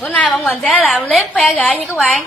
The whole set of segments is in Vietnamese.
Bữa nay bọn mình sẽ làm clip phe gậy nha các bạn.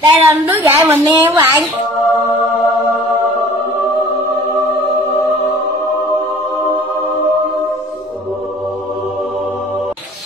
Đây là đứa gậy mình nè các bạn.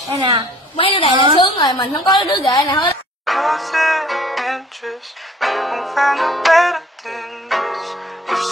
Đây nè Mấy đứa này là sướng rồi, mình không có đứa gậy nào hết.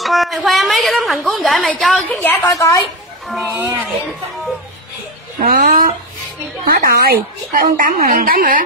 Mày khoe mấy cái tấm hình cuốn gậy mày cho khán giả coi coi. Nè. Đó Hết rồi. Con tắm hả? Con tắm hả?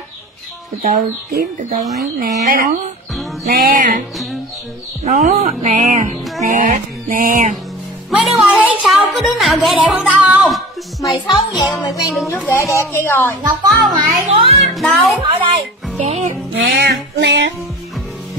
Từ từ kiếm từ từ ấy. Nè nó. Nè. Nó. Nè Nè Nè. Mấy đứa mày thấy sao? Có đứa nào ghệ đẹp hơn tao không? Mày xấu vậy mày quen được đứa gậy đẹp vậy rồi. Đâu có mày có Đâu? Ở đây. Ché Nè Nè.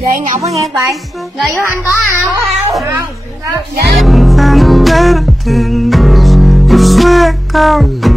Ghệ ngọc á nghe các bạn Rồi vô anh có không? Không. Không Dạ. Won't find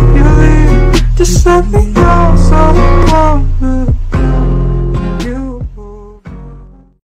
love me.